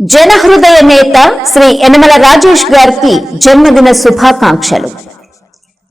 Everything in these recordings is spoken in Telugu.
జనహృదయ నేత శ్రీ యనమల రాజేష్ గారికి జన్మదిన శుభాకాంక్షలు.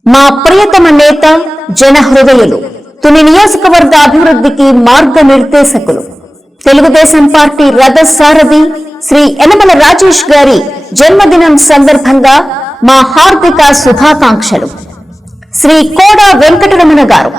మా ప్రియతమ నేత జనహృదయులు తుని నియోజకవర్గ అభివృద్ధికి మార్గ నిర్దేశకులు తెలుగుదేశం పార్టీ రథ సారథి శ్రీ యనమల రాజేష్ గారి జన్మదినం సందర్భంగా మా హార్దిక శుభాకాంక్షలు. శ్రీ కోడ వెంకటరమణ గారు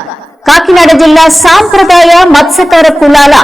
కాకినాడ జిల్లా సాంప్రదాయ మత్స్యకార కులాల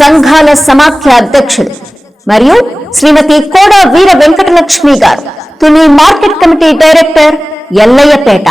సంఘాల సమాఖ్య అధ్యక్షుడు మరియు శ్రీమతి కోడ వీర వెంకటలక్ష్మి గారు. Tuni market committee director Yellayyapeta.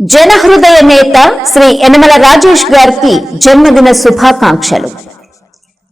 జనహృదయ నేత శ్రీ యనమల రాజేష్ గారికి జన్మదిన శుభాకాంక్షలు.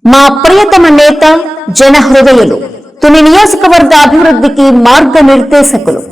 మా ప్రియతమ నేత జనహృదయులు తుని నియోజకవర్గ అభివృద్ధికి మార్గనిర్దేశకులు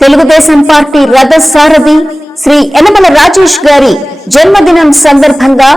తెలుగుదేశం పార్టీ రథ సారథి శ్రీ యనమల రాజేష్ గారి జన్మదినం సందర్భంగా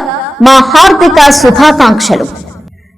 మా హార్దిక శుభాకాంక్షలు.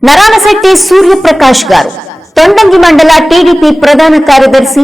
నరాలశెట్టి సూర్యప్రకాష్ గారు. తొండంగి మండల టీడీపీ ప్రధాన కార్యదర్శి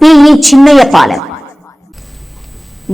పిఈ చిన్నయ్యపాలెం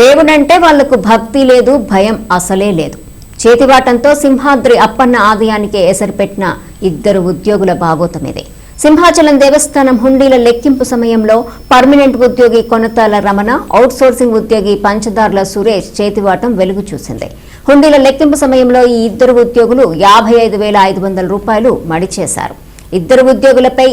దేవుడంటే వాళ్ళకు భక్తి లేదు భయం అసలే లేదు. చేతివాటంతో సింహాద్రి అప్పన్న ఆలయానికి ఎసరుపెట్టిన ఇద్దరు ఉద్యోగుల భాగోతమిదే సింహాచలం దేవస్థానం హుండీల లెక్కింపు సమయంలో పర్మనెంట్ ఉద్యోగి కొనతాల రమణ అవుట్సోర్సింగ్ ఉద్యోగి పంచదార్ల సురేష్ చేతివాటం వెలుగు చూసింది. హుండీల లెక్కింపు సమయంలో ఈ ఇద్దరు ఉద్యోగులు యాభై ఐదు వేల ఐదు వందల రూపాయలు మడిచేశారు ఇద్దరు ఉద్యోగులపై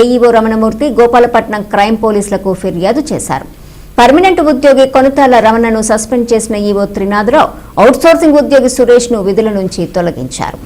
ఏఈఓ రమణమూర్తి గోపాలపట్నం క్రైమ్ పోలీసులకు ఫిర్యాదు చేశారు. పర్మనెంట్ ఉద్యోగి కొనతాల రమణను సస్పెండ్ చేసిన ఈవో త్రినాథరావు అవుట్సోర్సింగ్ ఉద్యోగి సురేష్ను విధుల నుంచి తొలగించారు.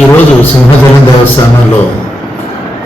ఈరోజు సింహచలం దేవస్థానంలో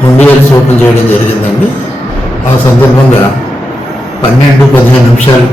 హుండియల్స్ ఓపెన్ చేయడం జరిగిందండి. ఆ సందర్భంగా పన్నెండు పదిహేను నిమిషాల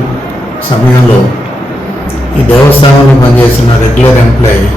సమయంలో ఈ దేవస్థానంలో పనిచేస్తున్న రెగ్యులర్ ఎంప్లాయీ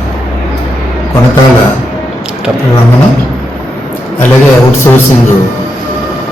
కొనతాల రమణ అలాగే అవుట్ సోర్సింగ్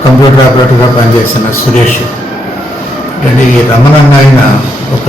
కంప్యూటర్ ఆపరేటర్గా పనిచేస్తున్న సురేష్ అంటే ఈ రమణ అన్న ఆయన ఒక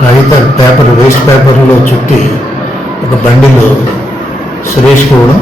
కాగిత పేపర్ వేస్ట్ పేపర్లో చుట్టి ఒక బండిలో సురేష్ కూడా.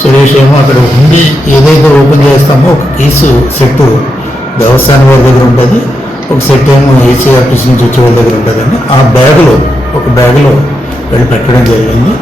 సురేష్ ఏమో అక్కడ ఉండి ఏదైతే ఓపెన్ చేస్తామో ఒక కేసు సెట్ దేవస్థానం వారి దగ్గర ఉంటుంది ఒక సెట్ ఏమో ఏసీ ఆఫీస్ నుంచి వచ్చే వాళ్ళ దగ్గర ఉంటుందండి. ఆ బ్యాగ్లో ఒక బ్యాగ్లో వెళ్ళి పెట్టడం జరిగింది.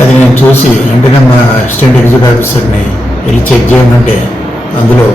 అది నేను చూసి వెంటనే మా అసిస్టెంట్ ఎగ్జిక్యూటివ్ ఆఫీసర్ని వెళ్ళి చెక్ చేయమంటే అందులో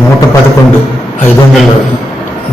నూట పదకొండు ఐదు వందల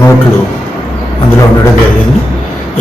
నోట్లు అందులో ఉండడం జరిగింది.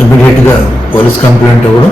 ఇమ్మీడియట్గా పోలీస్ కంప్లైంట్ ఇవ్వడం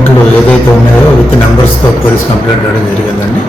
ఆ నోట్లు ఏదైతే ఉన్నాయో విత్ నెంబర్స్తో పోలీస్ కంప్లైంట్ ఇవ్వడం జరిగిందండి.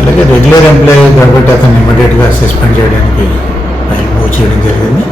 అలాగే రెగ్యులర్ ఎంప్లాయీ కాబట్టి అతను ఇమ్మీడియట్గా సస్పెండ్ చేయడానికి ఆయన మూవ్ చేయడం జరిగింది.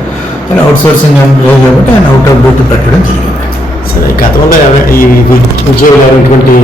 కానీ అవుట్ సోర్సింగ్ ఎంప్లాయీ కాబట్టి ఆయన అవుట్ ఆఫ్ డ్యూటీ పెట్టడం జరిగింది. సరే గతంలో ఈ ఉద్యోగులు ఎటువంటి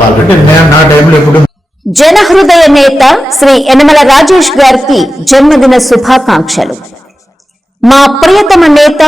పాల్గొంటే నేను నా టైంలో ఎప్పుడు జనహృదయ నేత శ్రీ యనమల రాజేష్ గారికి జన్మదిన శుభాకాంక్షలు. మా ప్రియతమ నేత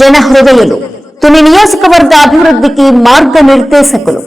జనహృదయులు కొన్ని నియోజకవర్గ అభివృద్ధికి మార్గనిర్దేశకులు.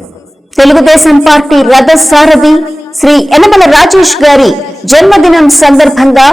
తెలుగుదేశం పార్టీ రథ సారథి శ్రీ యనమల రాజేష్ గారి జన్మదినం సందర్భంగా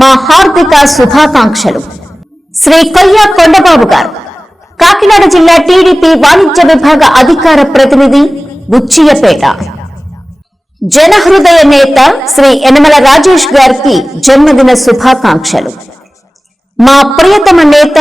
మా హార్దిక శుభాకాంక్షలు. శ్రీ కొయ్య కొండబాబు గారు కాకినాడ జిల్లా టీడీపీ వాణిజ్య విభాగ అధికార ప్రతినిధి బుచ్చియపేట. జనహృదయ నేత శ్రీ యనమల రాజేష్ గారికి జన్మదిన శుభాకాంక్షలు. మా ప్రియతమ నేత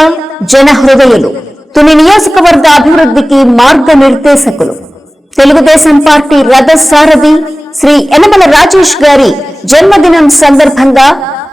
జనహృదయులు కొన్ని నియోజకవర్గ అభివృద్ధికి మార్గనిర్దేశకులు. తెలుగుదేశం పార్టీ రథ సారథి శ్రీ యనమల రాజేష్ గారి జన్మదినం సందర్భంగా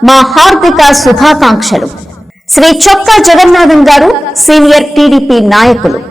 మా హార్దిక శుభాకాంక్షలు. శ్రీ చొక్కా జగన్నాథం గారు సీనియర్ టీడీపీ నాయకులు.